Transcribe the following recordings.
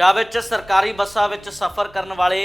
ਪੰਜਾਬ ਵਿੱਚ ਸਰਕਾਰੀ ਬੱਸਾਂ ਵਿੱਚ ਸਫ਼ਰ ਕਰਨ ਵਾਲੇ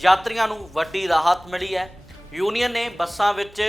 ਯਾਤਰੀਆਂ ਨੂੰ ਵੱਡੀ ਰਾਹਤ ਮਿਲੀ ਹੈ। ਯੂਨੀਅਨ ਨੇ ਬੱਸਾਂ ਵਿੱਚ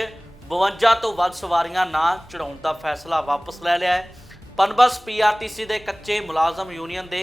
52 ਤੋਂ ਵੱਧ ਸਵਾਰੀਆਂ ਨਾ ਚੜਾਉਣ ਦਾ ਫੈਸਲਾ ਵਾਪਸ ਲੈ ਲਿਆ ਹੈ। ਪਨਬਸ ਪੀਆਰਟੀਸੀ ਦੇ ਕੱਚੇ ਮੁਲਾਜ਼ਮ ਯੂਨੀਅਨ ਦੇ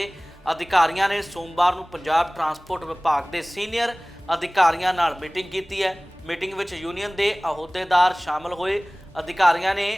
ਅਧਿਕਾਰੀਆਂ ਨੇ ਸੋਮਵਾਰ ਨੂੰ ਪੰਜਾਬ ਟਰਾਂਸਪੋਰਟ ਵਿਭਾਗ ਦੇ ਸੀਨੀਅਰ ਅਧਿਕਾਰੀਆਂ ਨਾਲ ਮੀਟਿੰਗ ਕੀਤੀ ਹੈ। ਮੀਟਿੰਗ ਵਿੱਚ ਯੂਨੀਅਨ ਦੇ ਅਹੁਦੇਦਾਰ ਸ਼ਾਮਲ ਹੋਏ। ਅਧਿਕਾਰੀਆਂ ਨੇ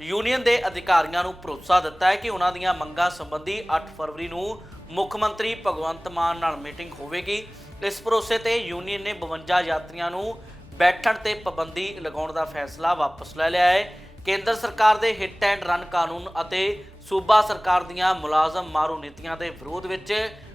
ਯੂਨੀਅਨ ਦੇ ਅਧਿਕਾਰੀਆਂ ਨੂੰ ਭਰੋਸਾ ਦਿੱਤਾ ਹੈ ਕਿ ਉਹਨਾਂ ਦੀਆਂ ਮੰਗਾਂ ਸੰਬੰਧੀ 8 ਫਰਵਰੀ ਨੂੰ ਮੁੱਖ ਮੰਤਰੀ ਭਗਵੰਤ ਮਾਨ ਨਾਲ ਮੀਟਿੰਗ ਹੋਵੇਗੀ। ਇਸ ਭਰੋਸੇ ਤੇ ਯੂਨੀਅਨ ਨੇ 52 ਯਾਤਰੀਆਂ ਨੂੰ ਬੈਠਣ ਤੇ ਪਾਬੰਦੀ ਲਗਾਉਣ ਦਾ ਫੈਸਲਾ ਵਾਪਸ ਲੈ ਲਿਆ ਹੈ। ਕੇਂਦਰ ਸਰਕਾਰ ਦੇ ਹਿੱਟ ਐਂਡ ਰਨ ਕਾਨੂੰਨ ਅਤੇ ਸੂਬਾ ਸਰਕਾਰ ਦੀਆਂ ਮੁਲਾਜ਼ਮ ਮਾਰੂ ਨੀਤੀਆਂ ਦੇ ਵਿਰੋਧ ਵਿੱਚ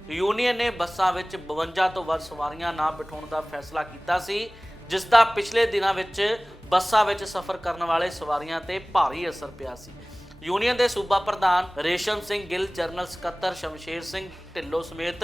ਯੂਨੀਅਨ ਨੇ ਬੱਸਾਂ ਵਿੱਚ 52 ਤੋਂ ਵੱਧ ਸਵਾਰੀਆਂ ਨਾ ਬਿਠਾਉਣ ਦਾ ਫੈਸਲਾ ਕੀਤਾ ਸੀ। ਜਿਸ ਦਾ ਪਿਛਲੇ ਦਿਨਾਂ ਵਿੱਚ ਬੱਸਾਂ ਵਿੱਚ ਸਫ਼ਰ ਕਰਨ ਵਾਲੇ ਸਵਾਰੀਆਂ ਤੇ ਭਾਰੀ ਅਸਰ ਪਿਆ ਸੀ। ਯੂਨੀਅਨ ਦੇ ਸੂਬਾ ਪ੍ਰਧਾਨ ਰੇਸ਼ਮ ਸਿੰਘ ਗਿੱਲ, ਜਨਰਲ ਸਕੱਤਰ ਸ਼ਮਸ਼ੇਰ ਸਿੰਘ ਢਿੱਲੋਂ ਸਮੇਤ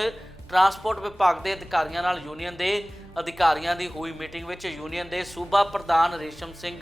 ਟਰਾਂਸਪੋਰਟ ਵਿਭਾਗ ਦੇ ਅਧਿਕਾਰੀਆਂ ਨਾਲ ਯੂਨੀਅਨ ਦੇ ਅਧਿਕਾਰੀਆਂ ਦੀ ਹੋਈ ਮੀਟਿੰਗ ਵਿੱਚ ਯੂਨੀਅਨ ਦੇ ਸੂਬਾ ਪ੍ਰਧਾਨ ਰੇਸ਼ਮ ਸਿੰਘ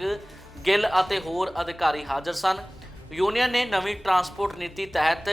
ਗਿੱਲ ਅਤੇ ਹੋਰ ਅਧਿਕਾਰੀ ਹਾਜ਼ਰ ਸਨ। ਯੂਨੀਅਨ ਨੇ ਨਵੀਂ ਟਰਾਂਸਪੋਰਟ ਨੀਤੀ ਤਹਿਤ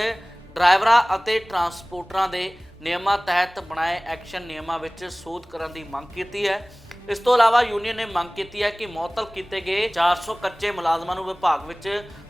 ਡਰਾਈਵਰਾਂ ਅਤੇ ਟਰਾਂਸਪੋਰਟਰਾਂ ਦੇ ਨਿਯਮਾਂ ਤਹਿਤ ਬਣਾਏ ਐਕਸ਼ਨ ਨਿਯਮਾਂ ਵਿੱਚ ਸੋਧ ਕਰਨ ਦੀ ਮੰਗ ਕੀਤੀ ਹੈ। ਇਸ ਤੋਂ ਇਲਾਵਾ ਯੂਨੀਅਨ ਨੇ ਮੰਗ ਕੀਤੀ ਹੈ ਕਿ ਮੁਅੱਤਲ ਕੀਤੇ ਗਏ 400 ਕੱਚੇ ਮੁਲਾਜ਼ਮਾਂ ਨੂੰ ਵਿਭਾਗ ਵਿੱਚ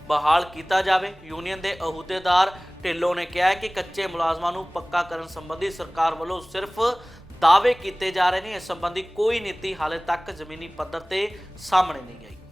ਬਹਾਲ ਕੀਤਾ ਜਾਵੇ। ਯੂਨੀਅਨ ਦੇ ਅਹੁਦੇਦਾਰ ਢਿੱਲੋਂ ਨੇ ਕਿਹਾ ਕਿ ਕੱਚੇ ਮੁਲਾਜ਼ਮਾਂ ਨੂੰ ਪੱਕਾ ਕਰਨ ਸੰਬੰਧੀ ਸਰਕਾਰ ਵੱਲੋਂ ਸਿਰਫ ਦਾਅਵੇ ਕੀਤੇ ਜਾ ਰਹੇ ਨੇ। ਇਸ ਸੰਬੰਧੀ ਕੋਈ ਨੀਤੀ ਹਾਲੇ ਤੱਕ ਜ਼ਮੀਨੀ ਪੱਧਰ ਤੇ ਸਾਹਮਣੇ ਨਹੀਂ ਆਈ।